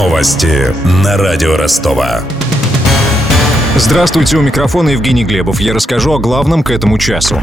Новости на радио Ростова. Здравствуйте, у микрофона Евгений Глебов. Я расскажу о главном к этому часу.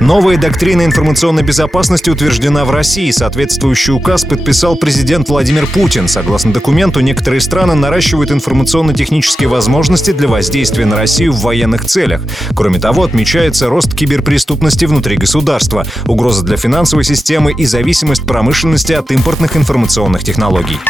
Новая доктрина информационной безопасности утверждена в России. Соответствующий указ подписал президент Владимир Путин. Согласно документу, некоторые страны наращивают информационно-технические возможности для воздействия на Россию в военных целях. Кроме того, отмечается рост киберпреступности внутри государства, угроза для финансовой системы и зависимость промышленности от импортных информационных технологий.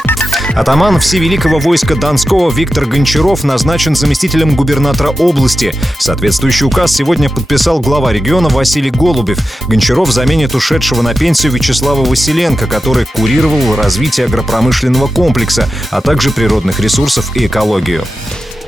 Атаман Всевеликого войска Донского Виктор Гончаров назначен заместителем губернатора области. Соответствующий указ сегодня подписал глава региона Василий Голубев. Гончаров заменит ушедшего на пенсию Вячеслава Василенко, который курировал развитие агропромышленного комплекса, а также природных ресурсов и экологию.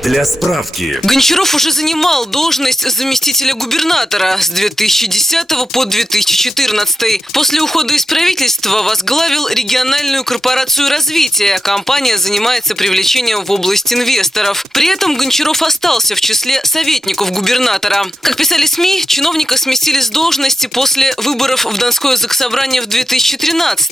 Для справки. Гончаров уже занимал должность заместителя губернатора с 2010 по 2014. После ухода из правительства возглавил региональную корпорацию развития. Компания занимается привлечением в область инвесторов. При этом Гончаров остался в числе советников губернатора. Как писали СМИ, чиновника сместили с должности после выборов в Донское заксобрание в 2013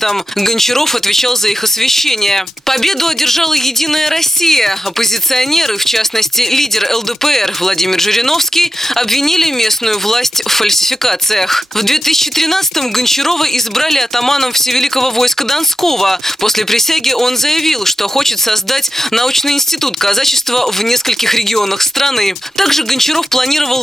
-м. Гончаров отвечал за их освещение. Победу одержала «Единая Россия». Оппозиционеры, в частности, частности, лидер ЛДПР Владимир Жириновский обвинили местную власть в фальсификациях. В 2013-м Гончарова избрали атаманом Всевеликого войска Донского. После присяги он заявил, что хочет создать научный институт казачества в нескольких регионах страны. Также Гончаров планировал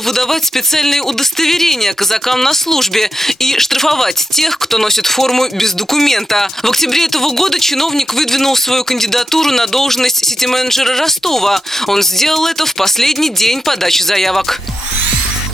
выдавать специальные удостоверения казакам на службе и штрафовать тех, кто носит форму без документа. В октябре этого года чиновник выдвинул свою кандидатуру на должность сити-менеджера Ростова. Он сделал это в последний день подачи заявок.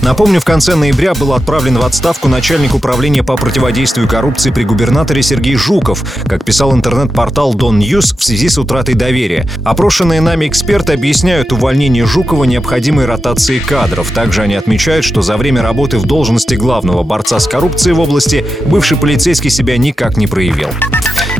Напомню, в конце ноября был отправлен в отставку начальник управления по противодействию коррупции при губернаторе Сергей Жуков, как писал интернет-портал Don News в связи с утратой доверия. Опрошенные нами эксперты объясняют увольнение Жукова необходимой ротацией кадров. Также они отмечают, что за время работы в должности главного борца с коррупцией в области бывший полицейский себя никак не проявил.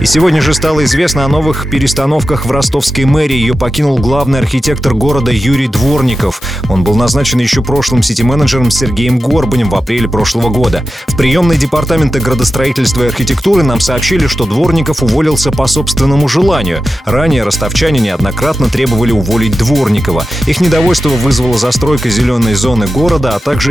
И сегодня же стало известно о новых перестановках в ростовской мэрии. Ее покинул главный архитектор города Юрий Дворников. Он был назначен еще прошлым сити-менеджером Сергеем Горбанем в апреле прошлого года. В приемной департаменты градостроительства и архитектуры нам сообщили, что Дворников уволился по собственному желанию. Ранее ростовчане неоднократно требовали уволить Дворникова. Их недовольство вызвала застройка зеленой зоны города, а также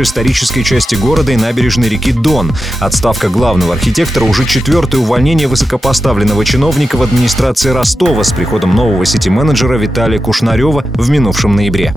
исторической части города и набережной реки Дон. Отставка главного архитектора уже четвертое увольнение высокопоставленного высокопоставленного чиновника в администрации Ростова с приходом нового сити-менеджера Виталия Кушнарева в минувшем ноябре.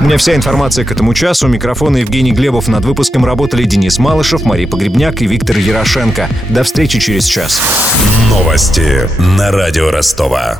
У меня вся информация к этому часу. У микрофона Евгений Глебов. Над выпуском работали Денис Малышев, Мария Погребняк и Виктор Ярошенко. До встречи через час. Новости на радио Ростова.